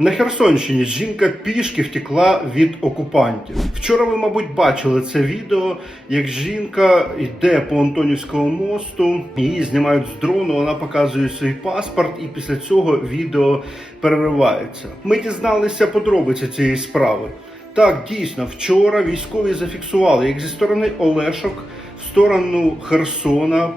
На Херсонщині жінка пішки втекла від окупантів. Вчора ви, мабуть, бачили це відео, як жінка йде по Антонівському мосту, її знімають з дрону, вона показує свій паспорт, і після цього відео переривається. Ми дізналися подробиці цієї справи. Так, дійсно, вчора військові зафіксували, як зі сторони Олешок в сторону Херсона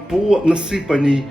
по насипаній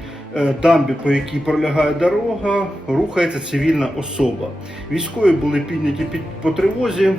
дамбі, по якій пролягає дорога, рухається цивільна особа. Військові були підняті під по тривозі.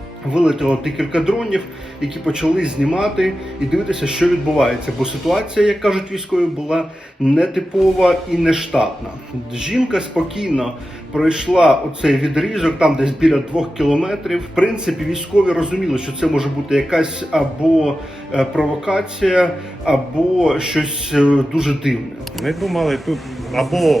Вилетіло декілька дронів, які почали знімати і дивитися, що відбувається. Бо ситуація, як кажуть військові, була нетипова і нештатна. Жінка спокійно пройшла оцей відрізок, там десь біля двох кілометрів. В принципі, військові розуміли, що це може бути якась або е, провокація, або щось е, дуже дивне. Ми думали, тут або,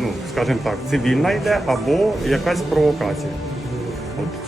ну, скажімо так, цивільна йде, або якась провокація.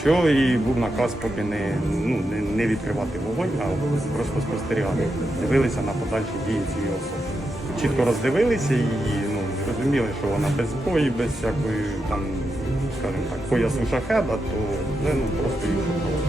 Що і був наказ поки не, ну, не, не відкривати вогонь, а просто спостерігати. Дивилися на подальші дії цієї особи. Чітко роздивилися і ну, зрозуміли, що вона без зброї, без всякої там, скажімо так, поясу шахеда, то ну, просто їх шокувало.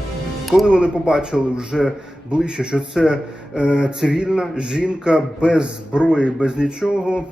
Коли вони побачили вже ближче, що це е, цивільна жінка без зброї, без нічого,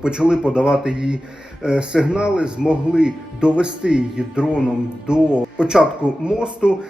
почали подавати їй е, сигнали, змогли довести її дроном до початку мосту,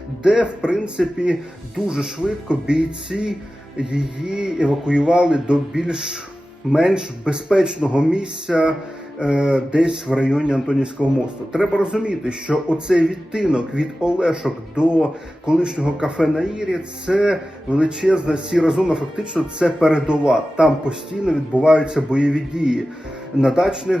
де в принципі дуже швидко бійці її евакуювали до більш менш безпечного місця. Е, Десь в районі Антонівського мосту. Треба розуміти, що оцей відтинок від Олешок до колишнього кафе на Ірі це величезна сіра зона. Фактично, це передова. Там постійно відбуваються бойові дії на дачних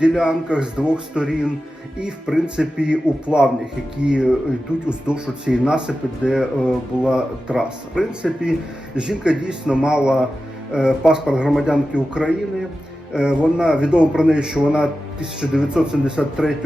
ділянках з двох сторін, і в принципі у плавнях, які йдуть уздовж цієї насипи, де е, була траса. В принципі, жінка дійсно мала е, паспорт громадянки України. Е, Вона відомо про неї, що вона 1973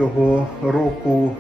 року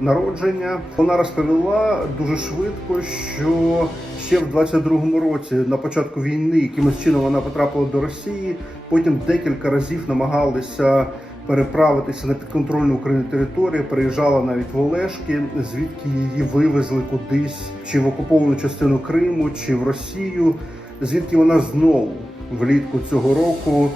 народження. Вона розповіла дуже швидко, що ще в 22-му році, на початку війни, якимось чином вона потрапила до Росії. Потім декілька разів намагалися переправитися на підконтрольну Україні територію. Приїжджала навіть в Олешки, звідки її вивезли кудись, чи в окуповану частину Криму, чи в Росію. Звідки вона знову влітку цього року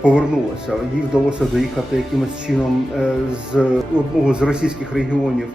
повернулася. Їй вдалося доїхати якимось чином е, з одного з російських регіонів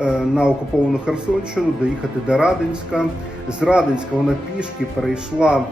е, на окуповану Херсонщину, доїхати до Радинська. З Радинська вона пішки перейшла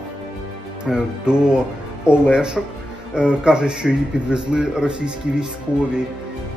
е, до Олешок. Е, Каже, що її підвезли російські військові,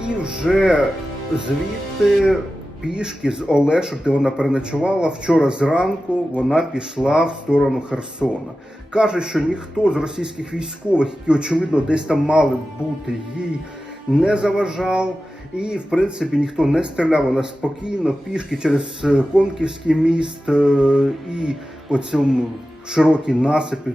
і вже звідти пішки з Олешок, де вона переночувала, вчора зранку вона пішла в сторону Херсона. Каже, що ніхто з російських військових, які очевидно десь там мали бути, їй не заважав. І, в принципі, ніхто не стріляв. Вона спокійно пішки через е, Конківський міст е, і по цьому широкій насипі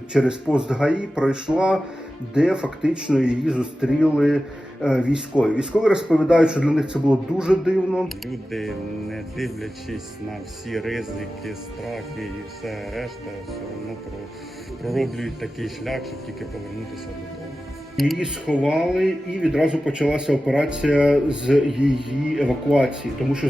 через пост ГАІ пройшла, де фактично її зустріли е, військові. Військові розповідають, що для них це було дуже дивно. Люди, не дивлячись на всі ризики, страхи і все решта, все одно про- пророблюють такий шлях, щоб тільки повернутися додому. Її сховали, і відразу почалася операція з її евакуації, тому що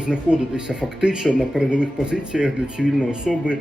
знаходитися фактично на передових позиціях для цивільної особи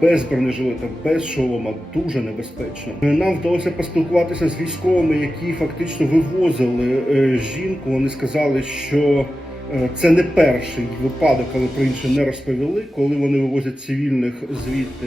без бронежилета, без шолома дуже небезпечно. Нам вдалося поспілкуватися з військовими, які фактично вивозили е, жінку. Вони сказали, що е, це не перший випадок, але про інше не розповіли, коли вони вивозять цивільних звідти.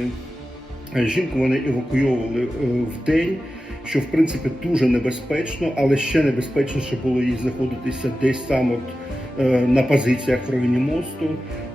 Е, Жінку вони евакуйовували е, в день, що в принципі дуже небезпечно, але ще небезпечніше було їй знаходитися десь там, от е, на позиціях в районі мосту.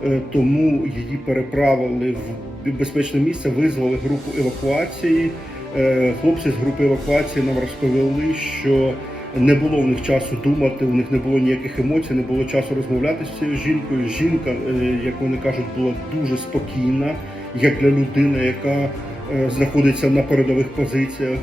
Е, Тому її переправили в безпечне місце, визвали групу евакуації. Е, Хлопці з групи евакуації нам розповіли, що не було в них часу думати, у них не було ніяких емоцій, не було часу розмовляти з цією жінкою. Жінка, е, як вони кажуть, була дуже спокійна, як для людини, яка е, знаходиться на передових позиціях.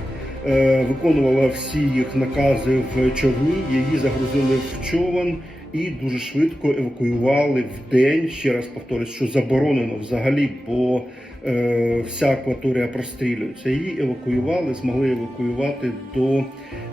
Е, Виконувала всі їх накази в човні, її загрузили в човен і дуже швидко евакуювали в день. Ще раз повторюсь, що заборонено взагалі по е, вся акваторія прострілюється. Її евакуювали, змогли евакуювати до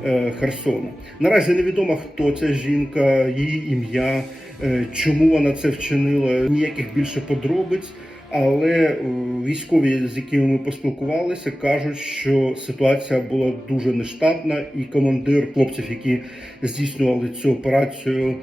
е, Херсону. Наразі невідомо, хто ця жінка, її ім'я, е, чому вона це вчинила, ніяких більше подробиць. Але е, військові, з якими ми поспілкувалися, кажуть, що ситуація була дуже нештатна, і командир хлопців, які здійснювали цю операцію,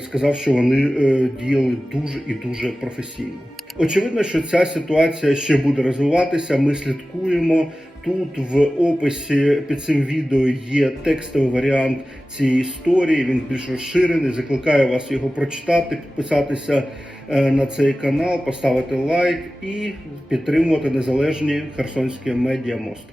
сказав, що вони е, діяли дуже і дуже професійно. Очевидно, що ця ситуація ще буде розвиватися. Ми слідкуємо. Тут в описі під цим відео є текстовий варіант цієї історії. Він більш розширений. Закликаю вас його прочитати, підписатися е, на цей канал, поставити лайк і підтримувати незалежні херсонські медіа мост.